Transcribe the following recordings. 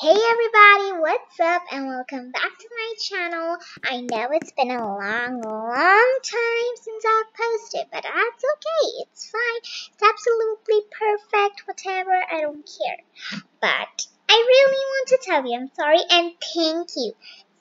Hey everybody, what's up and welcome back to my channel. I know it's been a long, long time since I've posted, but that's okay. It's fine. It's absolutely perfect, whatever. I don't care. But I really want to tell you I'm sorry and thank you.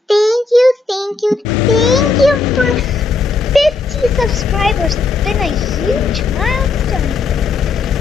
Thank you, thank you, thank you for 50 subscribers. It's been a huge milestone.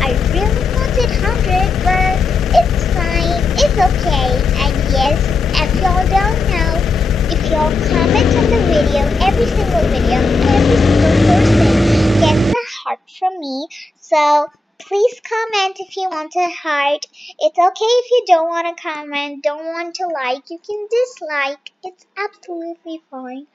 I really wanted 100, but it's fine, it's okay, and yes, if y'all don't know, if y'all comment on the video, every single video, every single person gets a heart from me, so please comment if you want a heart. It's okay if you don't want to comment, don't want to like, you can dislike, it's absolutely fine.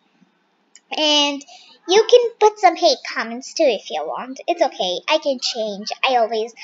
and you can put some hate comments too if you want. It's okay. I can change. I always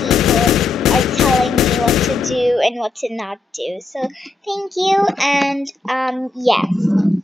people are telling me what to do and what to not do. So thank you and um yes.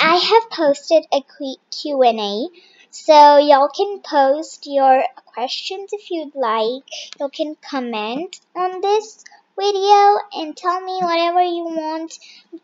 I have posted a Q&A so y'all can post your questions if you'd like. You can comment on this video and tell me whatever you want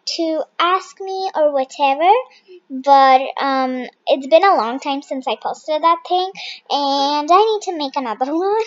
to ask me or whatever. But um it's been a long time since I posted that thing and I need to make another one.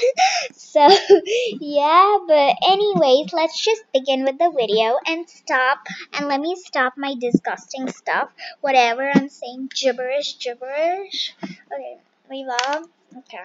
So yeah but anyways let's just begin with the video and stop and let me stop my disgusting stuff. Whatever I'm saying gibberish gibberish. Okay leave off okay.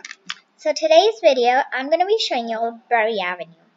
So today's video I'm gonna be showing you Berry Avenue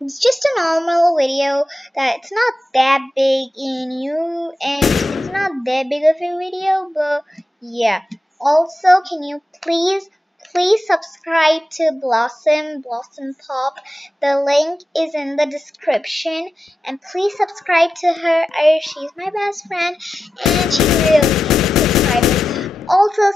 it's just a normal video that it's not that big in you and it's not that big of a video but yeah. Also can you please please subscribe to blossom blossom pop? The link is in the description. And please subscribe to her. She's my best friend and she really subscribers also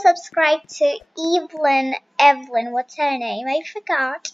subscribe to evelyn evelyn what's her name? I forgot.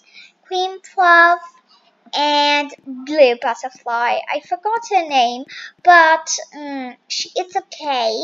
Queen fluff and blue butterfly. I forgot her name, but um, she, it's okay.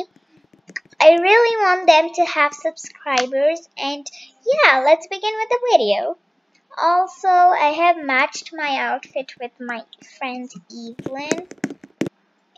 I really want them to have subscribers and yeah, let's begin with the video. Also, I have matched my outfit with my friend Evelyn.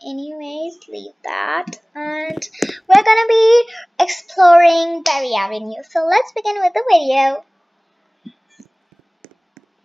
Anyways, leave that. And we're gonna be exploring Berry Avenue. So let's begin with the video.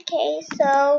Okay, so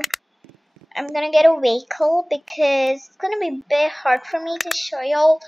I'm gonna get a vehicle because it's gonna be a bit hard for me to show y'all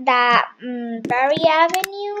that um, Berry Avenue.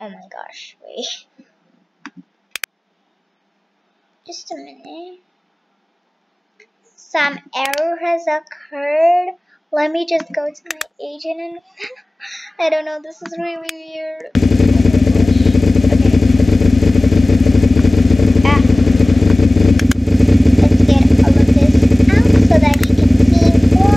Oh my gosh, wait. Just a minute. Some error has occurred. Let me just go to my agent and I don't know, this is really weird.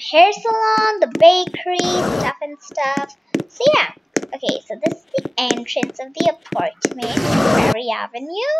Hair salon, the bakery, stuff and stuff. So yeah. Okay, so this is the entrance of the apartment, Berry Avenue.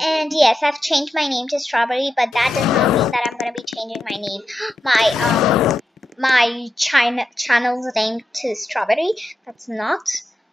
And yes, I've changed my name to Strawberry, but that does not mean that I'm going to be changing my name, my, um, my China channel's name to Strawberry. That's not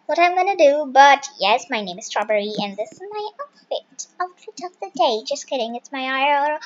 what I'm to do, but yes, my name is Strawberry, and this is my outfit. Outfit, outfit of the day. Just kidding, it's my IRL,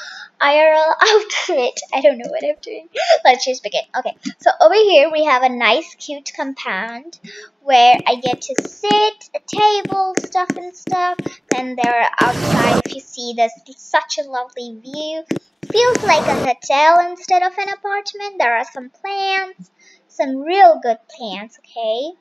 IRL outfit. I don't know what I'm doing. Let's just begin. Okay, so over here we have a nice cute compound where I get to sit, a table, stuff and stuff. Then there are outside, if you see, there's such a lovely view. Feels like a hotel instead of an apartment. There are some plants, some real good plants, okay?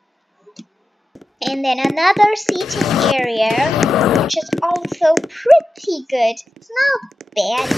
And then another seating area, which is also pretty good. It's not bad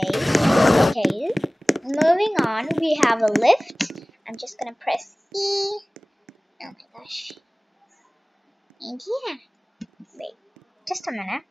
today. Okay, moving on, we have a lift. I'm just gonna press E. Oh my gosh. And yeah, wait, just a minute.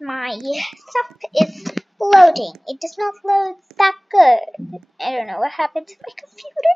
My stuff is loading. It does not load that good. I don't know what happened to my computer.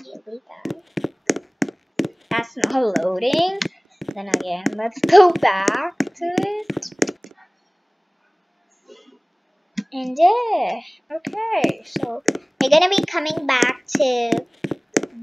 Okay, that's not loading. Then again, let's go back to it. And there. Okay, so we're gonna be coming back to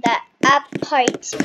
the apartments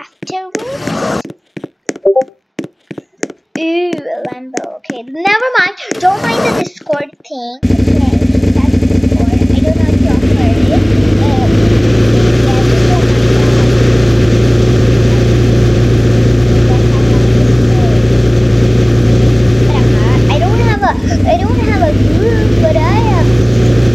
afterwards. Ooh, Lambo. Okay, never mind. Don't mind the Discord thing. Okay, that's Discord. I don't know if you all heard it.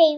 There's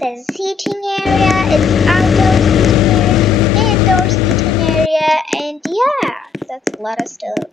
a seating area, it's outdoor seating area, indoor seating area, and yeah, that's a lot of stuff.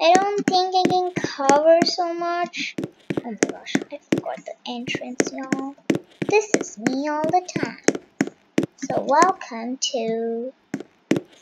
I don't think I can cover so much. Oh my gosh, I forgot the entrance now. This is me all the time. So welcome to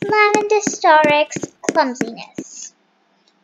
Lavenderstarx Clumsiness.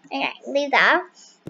Okay, leave that.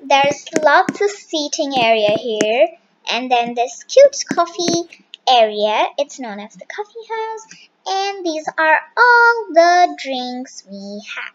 There's lots of seating area here and then this cute coffee area. It's known as the coffee house. And these are all the drinks we have.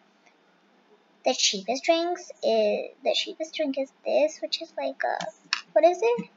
The cheapest drinks is the cheapest drink is this, which is like a what is it?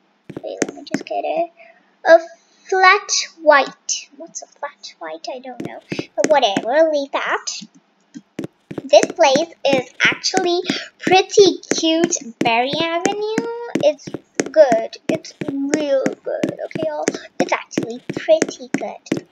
Wait, let me just get it. A flat white. What's a flat white? I don't know. But whatever, leave that. This place is actually pretty cute. Berry Avenue. It's good. It's real good, okay, y'all? It's actually pretty good.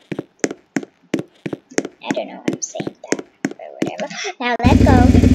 I don't know why I'm saying that, but whatever. Now let's go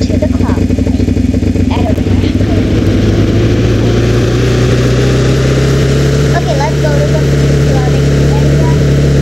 to the club. I don't know. Okay, let's go to the clothing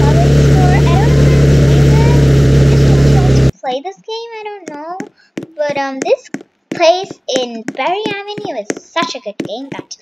clothing store. I don't know if I'm doing to play this game. I don't know, but um, this place in Berry Avenue is such a good game that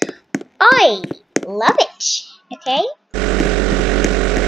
I love it. Okay?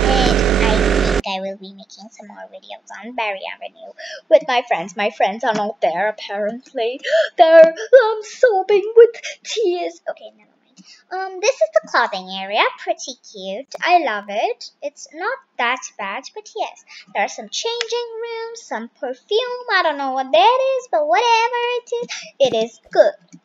And I think I will be making some more videos on Berry Avenue with my friends. My friends are not there apparently. They're um, sobbing with tears. Okay, never mind. Um, this is the clothing area. Pretty cute. I love it. It's not that bad, but yes. There are some changing rooms, some perfume. I don't know what that is, but whatever it is, it is good.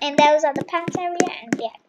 And those are the pants area, and yeah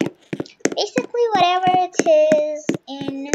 basically whatever it is in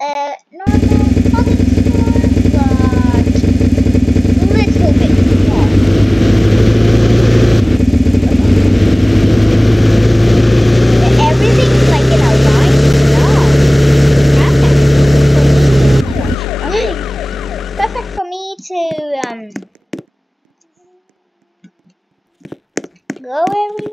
a normal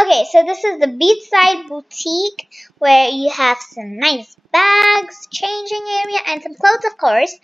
Okay, so this is the Beachside Boutique where you have some nice bags, changing area, and some clothes, of course,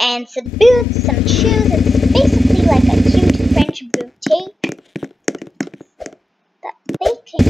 and some boots, some shoes. It's basically like a cute French boutique. That baking.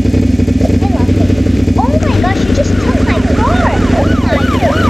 I love it. Oh my gosh, you just took my car! Oh my gosh!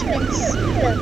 Oh?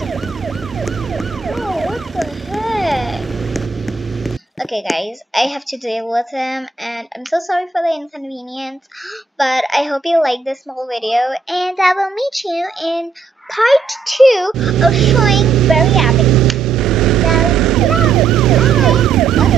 Okay, guys, I have to deal with him, and I'm so sorry for the inconvenience, but I hope you like this small video, and I will meet you in part 2 of showing. Love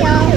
y'all.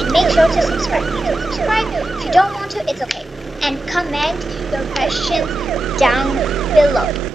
And make sure to subscribe. You can subscribe. If you don't want to, it's okay. And comment your questions down below.